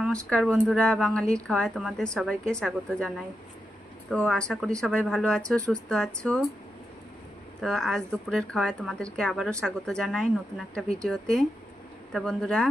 নমস্কার বন্ধুরা, বাঙালির খাওয়ায় তোমাদের সবাইকে স্বাগত জানাই। তো আশা করি সবাই ভালো আছো, সুস্থ আছো। তো আজ দুপুরের খাওয়ায় তোমাদেরকে আবারও স্বাগত জানাই নতুন একটা ভিডিওতে। তা বন্ধুরা,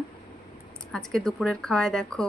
আজকে দুপুরের খাওয়ায় দেখো,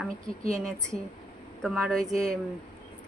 আমি কি কি এনেছি। তোমার ওই যে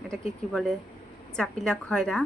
এটাকে কি বলে, চাপিলা খয়রা।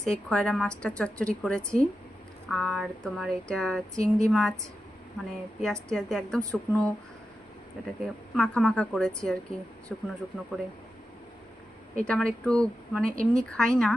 সেই খয়রা মাছটা চচ্চড়ি করেছি। আর তোমার এটা চিংড়ি মাছ মানে পেঁয়াজ টিয়াজ দিয়ে একদম শুকনো এটাকে মাখা মাখা করেছি আর কি, শুকনো শুকনো করে। এটা আমার একটু মানে এমনি খাই না,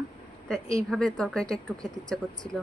তা এইভাবে তরকারিটা একটু খেতে ইচ্ছা করছিল।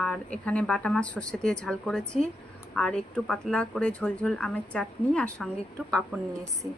আর এখানে বাটা মাছ সর্ষে দিয়ে ঝাল করেছি, আর একটু পাতলা করে ঝোলঝোল আমের চাটনি আর সঙ্গে একটু পাঁপড় নিয়ে এসেছি।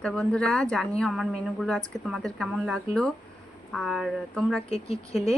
তা বন্ধুরা, জানিও আমার মেনুগুলো আজকে তোমাদের কেমন লাগল, আর তোমরা কে কী খেলে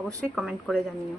অবশ্যই কমেন্ট করে জানিও।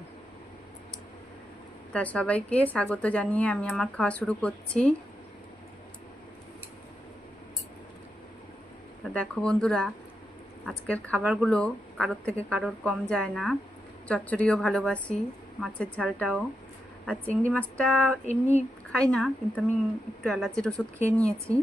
তা সবাইকে স্বাগত জানিয়ে আমি আমার খাওয়া শুরু করছি তা দেখো বন্ধুরা, আজকের খাবারগুলো কারোর থেকে কারোর কম যায় না। চচ্চড়িও ভালোবাসি, মাছের ঝালটাও। আর চিংড়ি মাছটা এমনি খাই না, কিন্তু আমি একটু অ্যালার্জির ওষুধ খেয়ে নিয়েছি।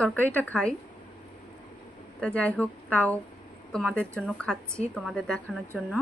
তরকারিটা খাই। তা যাই হোক, তাও তোমাদের জন্য খাচ্ছি, তোমাদের দেখানোর জন্য।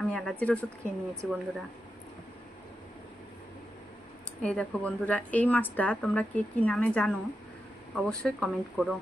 আমি অ্যালার্জির ওষুধ খেয়ে নিয়েছি বন্ধুরা। এই দেখো বন্ধুরা, এই মাছটা তোমরা কে কী নামে জানো, অবশ্যই কমেন্ট করো।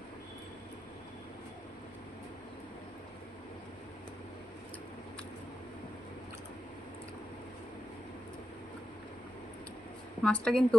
মাছটা কিন্তু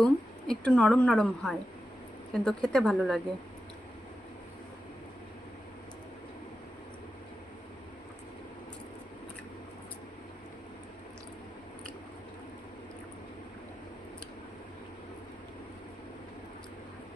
একটু নরম নরম হয়, কিন্তু খেতে ভালো লাগে।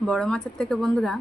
বড় মাছের থেকে বন্ধুরা,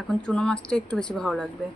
এখন চুনো মাছটা একটু বেশি ভালো লাগবে।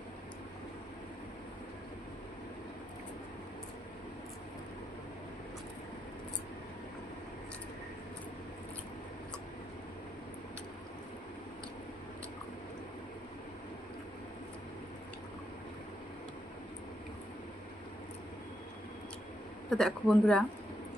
তো দেখো বন্ধুরা,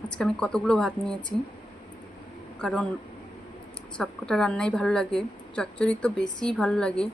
আজকে আমি কতগুলো ভাত নিয়েছি। কারণ সবকটা রান্নাই ভালো লাগে, চচ্চড়ি তো বেশিই ভালো লাগে।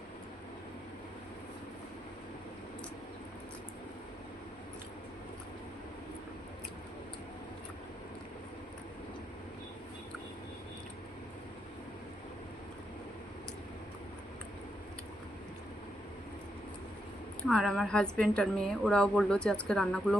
আর আমার হাজব্যান্ড আর মেয়ে, ওরাও বলল যে আজকে রান্নাগুলো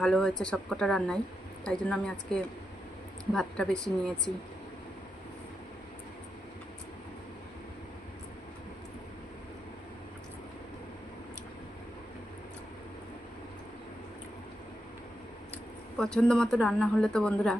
ভালো হয়েছে, সবকটা রান্নাই। তাই জন্য আমি আজকে ভাতটা বেশি নিয়েছি। পছন্দ মতো রান্না হলে তো বন্ধুরা,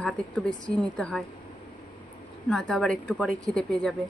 ভাত একটু বেশি নিতে হয়। নয়তো আবার একটু পরে খিদে পেয়ে যাবে।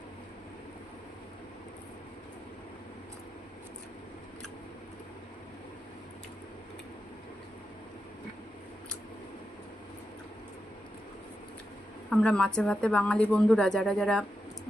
আমরা মাছে ভাতে বাঙালি বন্ধুরা, যারা যারা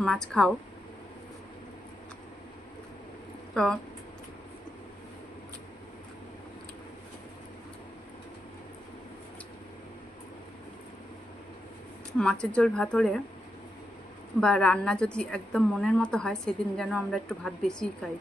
মাছ খাও। তো মাছের ঝোল ভাত হলে বা রান্না যদি একদম মনের মতো হয়, সেদিন যেন আমরা একটু ভাত বেশিই খাই।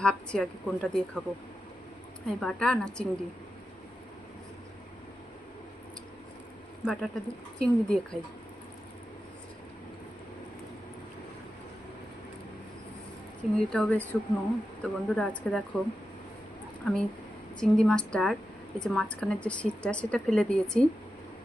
ভাবছি আগে কোনটা দিয়ে খাব। এই বাটা না চিংড়ি? বাটাটা দিয়ে চিংড়ি দিয়ে খাই। চিংড়িটাও বেশ শুকনো। তো বন্ধুরা, আজকে দেখো, আমি চিংড়ি মাছটার এই যে মাঝখানের যে শীতটা, সেটা ফেলে দিয়েছি।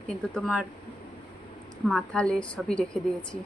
কিন্তু তোমার মাথা লেজ সবই রেখে দিয়েছি।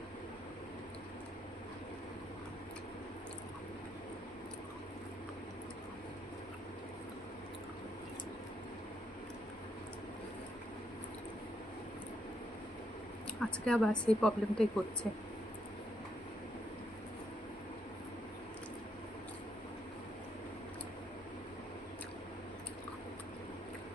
আজকে আবার সেই প্রবলেমটাই করছে।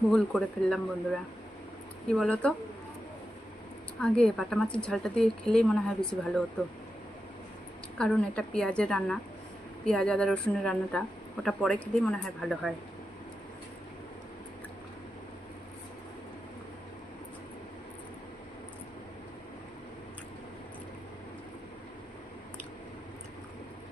ভুল করে ফেললাম বন্ধুরা। কি বলো তো আগে বাটা মাছের ঝালটা দিয়ে খেলেই মনে হয় বেশি ভালো হতো। কারণ এটা পেঁয়াজের রান্না, পেঁয়াজ, আদা, রসুনের রান্নাটা, ওটা পরে খেলেই মনে হয় ভালো হয়।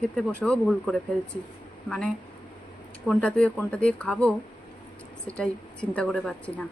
খেতে বসেও ভুল করে ফেলছি। মানে কোনটা দিয়ে কোনটা দিয়ে খাব সেটাই চিন্তা করে পাচ্ছি না।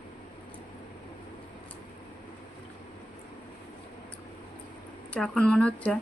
এখন মনে হচ্ছে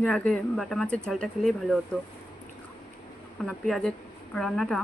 যে আগে বাটা মাছের ঝালটা খেলেই ভালো হতো। কেন পেঁয়াজের রান্নাটা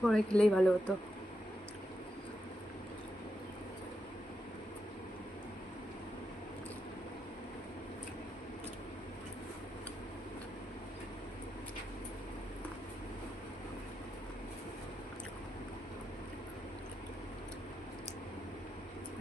পরে খেলেই ভালো হতো।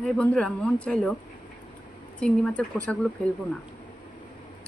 এই বন্ধুরা, মন চাইলো চিংড়ি মাছের খোসাগুলো ফেলব না।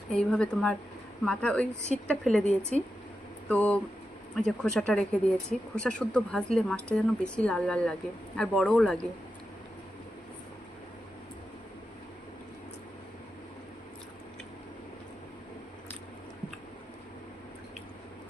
এইভাবে তোমার মাথা, ওই শীতটা ফেলে দিয়েছি। তো ওই যে খোসাটা রেখে দিয়েছি। খোসা শুদ্ধ ভাজলে মাছটা যেন বেশি লাল লাল লাগে আর বড়ও লাগে।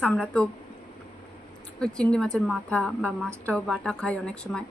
আমরা তো ওই চিংড়ি মাছের মাথা বা মাছটাও বাটা খাই অনেক সময়।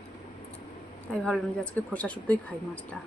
তাই ভাবলাম যে আজকে খোসা শুদ্ধই খাই মাছটা।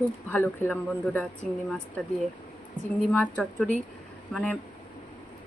খুব ভালো খেলাম বন্ধুরা, চিংড়ি মাছটা দিয়ে। চিংড়ি মাছ, চচ্চড়ি মানে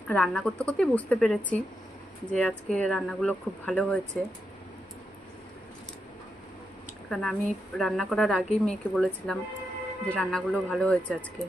রান্না করতে করতেই বুঝতে পেরেছি যে আজকে রান্নাগুলো খুব ভালো হয়েছে। কারণ আমি রান্না করার আগেই মেয়েকে বলেছিলাম যে রান্নাগুলো ভালো হয়েছে আজকে।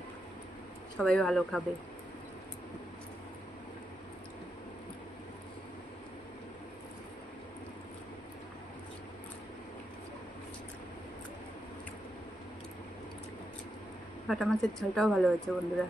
সবাই ভালো খাবে। বাটা মাছের ঝালটাও ভালো হয়েছে, বন্ধুরা।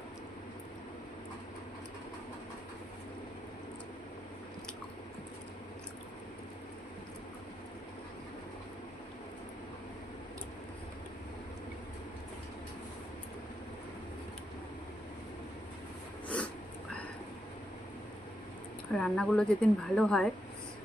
রান্নাগুলো যেদিন ভালো হয়,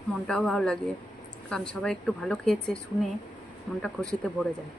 মনটাও ভালো লাগে। কারণ সবাই একটু ভালো খেয়েছে, শুনে মনটা খুশিতে ভরে যায়।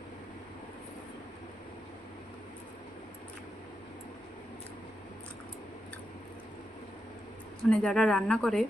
মানে যারা রান্না করে,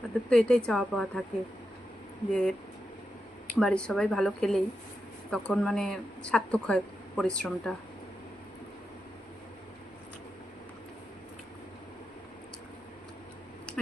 তাদের তো এটাই চাওয়া পাওয়া থাকে যে বাড়ির সবাই ভালো খেলেই তখন মানে সার্থক হয় পরিশ্রমটা।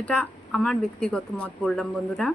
এটা আমার ব্যক্তিগত মত বললাম বন্ধুরা।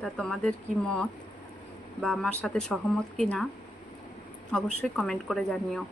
তা তোমাদের কি মত বা আমার সাথে সহমত কি না অবশ্যই কমেন্ট করে জানিও।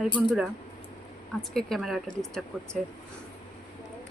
এই বন্ধুরা আজকে ক্যামেরাটা ডিস্টার্ব করছে।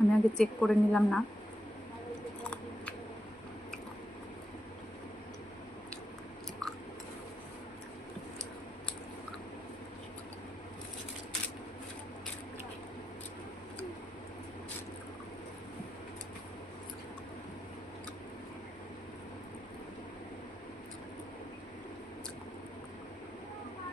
আমি আগে চেক করে নিলাম না।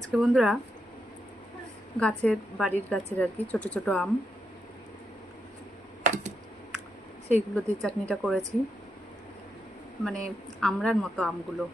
আজকে বন্ধুরা, গাছের, বাড়ির গাছের আর কি ছোট ছোট আম, সেইগুলো দিয়ে চাটনিটা করেছি। মানে আমরার মতো আমগুলো।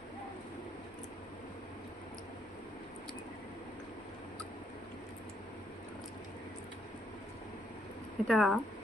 এটা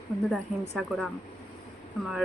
বন্ধুরা হিমসাগর আম। আমার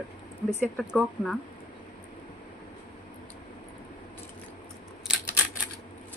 বেশি একটা টক না।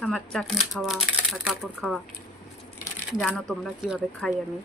আমার চাটনি খাওয়া আর পাঁপড় খাওয়া। জানো তোমরা কীভাবে খাই আমি।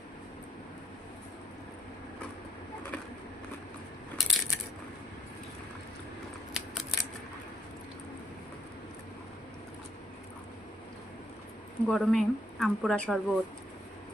গরমে আমপোড়া শরবত,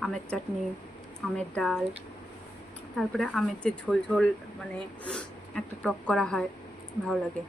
আমের চাটনি, আমের ডাল, তারপরে আমের যে ঝোল ঝোল মানে একটা টক করা হয়, ভালো লাগে।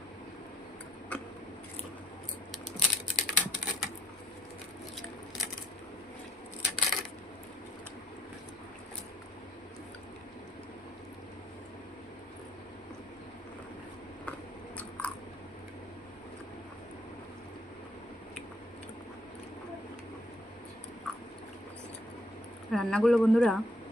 রান্নাগুলো বন্ধুরা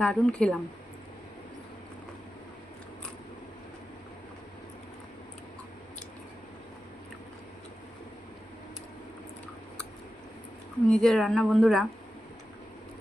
দারুণ খেলাম। নিজের রান্না বন্ধুরা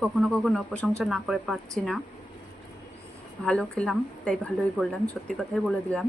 কখনো কখনো প্রশংসা না করে পারছি না। ভালো খেলাম, তাই ভালোই বললাম, সত্যি কথাই বলে দিলাম।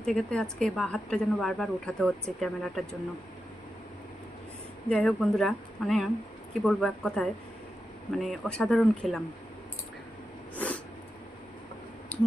খেতে খেতে আজকে বা হাতটা যেন বারবার উঠাতে হচ্ছে ক্যামেরাটার জন্য। যাই হোক বন্ধুরা মানে কি বলব এক কথায় মানে অসাধারণ খেলাম।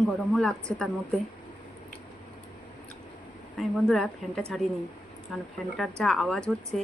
গরমও লাগছে তার মধ্যে। আমি বন্ধুরা ফ্যানটা ছাড়িনি, কারণ ফ্যানটার যা আওয়াজ হচ্ছে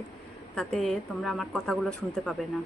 তাতে তোমরা আমার কথাগুলো শুনতে পাবে না।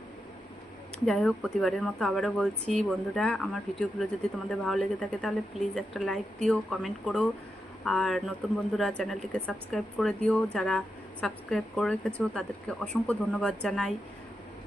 যাই হোক প্রতিবারের মতো আবারও বলছি বন্ধুরা, আমার ভিডিওগুলো যদি তোমাদের ভালো লেগে থাকে তাহলে প্লিজ একটা লাইক দিও কমেন্ট করো। আর নতুন বন্ধুরা চ্যানেলটিকে সাবস্ক্রাইব করে দিও। যারা সাবস্ক্রাইব করে রেখেছো, তাদেরকে অসংখ্য ধন্যবাদ জানাই।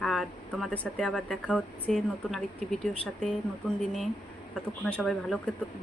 আর তোমাদের সাথে আবার দেখা হচ্ছে নতুন আরেকটি ভিডিওর সাথে নতুন দিনে। ততক্ষণে সবাই ভালো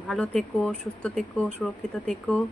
ভালো থেকো, সুস্থ থেকো, সুরক্ষিত থেকো।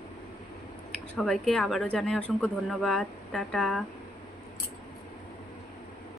সবাইকে আবারও জানাই অসংখ্য ধন্যবাদ। টাটা।